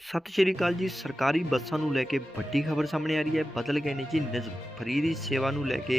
ਸਤਿ ਸ਼੍ਰੀ ਅਕਾਲ ਜੀ। ਸਰਕਾਰੀ ਬੱਸਾਂ ਨੂੰ ਲੈ ਕੇ ਵੱਡੀ ਖਬਰ ਸਾਹਮਣੇ ਆ ਰਹੀ ਹੈ। ਬਦਲ ਗਏ ਨੇ ਜੀ ਨਿਯਮ। ਫਰੀ ਦੀ ਸੇਵਾ ਨੂੰ ਲੈ ਕੇ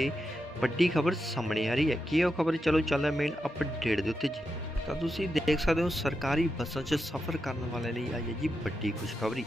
ਵੱਡੀ ਖਬਰ ਸਾਹਮਣੇ ਆ ਰਹੀ ਹੈ। ਕੀ ਉਹ ਖਬਰ? ਚਲੋ ਚੱਲਦਾ ਮੇਨ ਅਪਡੇਟ ਦੇ ਉੱਤੇ ਜੀ। ਤਾਂ ਤੁਸੀਂ ਦੇਖ ਸਕਦੇ ਹੋ ਸਰਕਾਰੀ ਬੱਸਾਂ 'ਚ ਸਫ਼ਰ ਕਰਨ ਵਾਲਿਆਂ ਲਈ ਆਈ ਹੈ ਜੀ ਵੱਡੀ ਖੁਸ਼ਖਬਰੀ।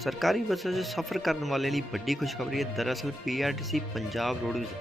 ਸਰਕਾਰੀ ਬੱਸਾਂ 'ਚ ਸਫ਼ਰ ਕਰਨ ਵਾਲਿਆਂ ਲਈ ਵੱਡੀ ਖੁਸ਼ਖਬਰੀ ਹੈ। ਦਰਅਸਲ ਪੀਆਰਟੀਸੀ ਪੰਜਾਬ ਰੋਡਵੇਜ਼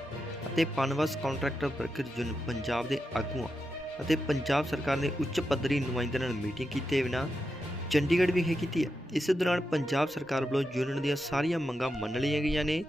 ਅਤੇ ਪਨਵਸ ਕੰਟਰੈਕਟਰ ਵਰਕਰ ਯੂਨੀਅਨ ਪੰਜਾਬ ਦੇ ਆਗੂਆਂ ਅਤੇ ਪੰਜਾਬ ਸਰਕਾਰ ਨੇ ਉੱਚ ਪੱਧਰੀ ਨੁਮਾਇੰਦਿਆਂ ਨਾਲ ਮੀਟਿੰਗ ਕੀਤੇ ਬਿਨਾਂ ਚੰਡੀਗੜ੍ਹ ਵਿਖੇ ਕੀਤੀ ਹੈ। ਇਸ ਦੌਰਾਨ ਪੰਜਾਬ ਸਰਕਾਰ ਵੱਲੋਂ ਯੂਨੀਅਨ ਦੀਆਂ ਸਾਰੀਆਂ ਮੰਗਾਂ ਮੰਨ ਲਈਆਂ ਗਈਆਂ ਨੇ।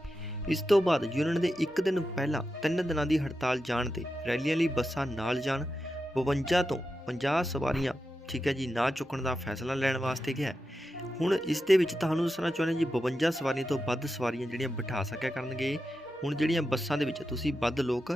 ਇਸ ਤੋਂ ਬਾਅਦ ਯੂਨੀਅਨ ਦੇ ਇੱਕ ਦਿਨ ਪਹਿਲਾਂ ਤਿੰਨ ਦਿਨਾਂ ਦੀ ਹੜਤਾਲ ਜਾਣ ਤੇ ਰੈਲੀਆਂ ਲਈ ਬੱਸਾਂ ਨਾਲ ਜਾਣ 52 ਤੋਂ 50 ਸਵਾਰੀਆਂ, ਠੀਕ ਹੈ ਜੀ, ਨਾ ਚੁੱਕਣ ਦਾ ਫੈਸਲਾ ਲੈਣ ਵਾਸਤੇ ਕਿਹਾ ਹੁਣ ਇਸ ਦੇ ਵਿੱਚ ਤੁਹਾਨੂੰ ਦੱਸਣਾ ਚਾਹੁੰਦੇ ਜੀ 52 ਸਵਾਰੀਆਂ ਤੋਂ ਵੱਧ ਸਵਾਰੀਆਂ ਜਿਹੜੀਆਂ ਬਿਠਾ ਸਕਿਆ ਕਰਨਗੇ। ਹੁਣ ਜਿਹੜੀਆਂ ਬੱਸਾਂ ਦੇ ਵਿੱਚ ਤੁਸੀਂ ਵੱਧ ਲੋਕ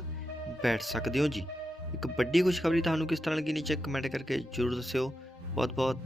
ਬੈਠ ਸਕਦੇ ਹੋ ਜੀ। ਇੱਕ ਵੱਡੀ ਖੁਸ਼ਖਬਰੀ ਤੁਹਾਨੂੰ ਕਿਸ ਤਰ੍ਹਾਂ ਲੱਗੀ, ਨੀਚੇ ਕਮੈਂਟ ਕਰਕੇ ਜ਼ਰੂਰ ਦੱਸਿਓ। ਬਹੁਤ ਬਹੁਤ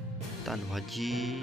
ਧੰਨਵਾਦ ਜੀ।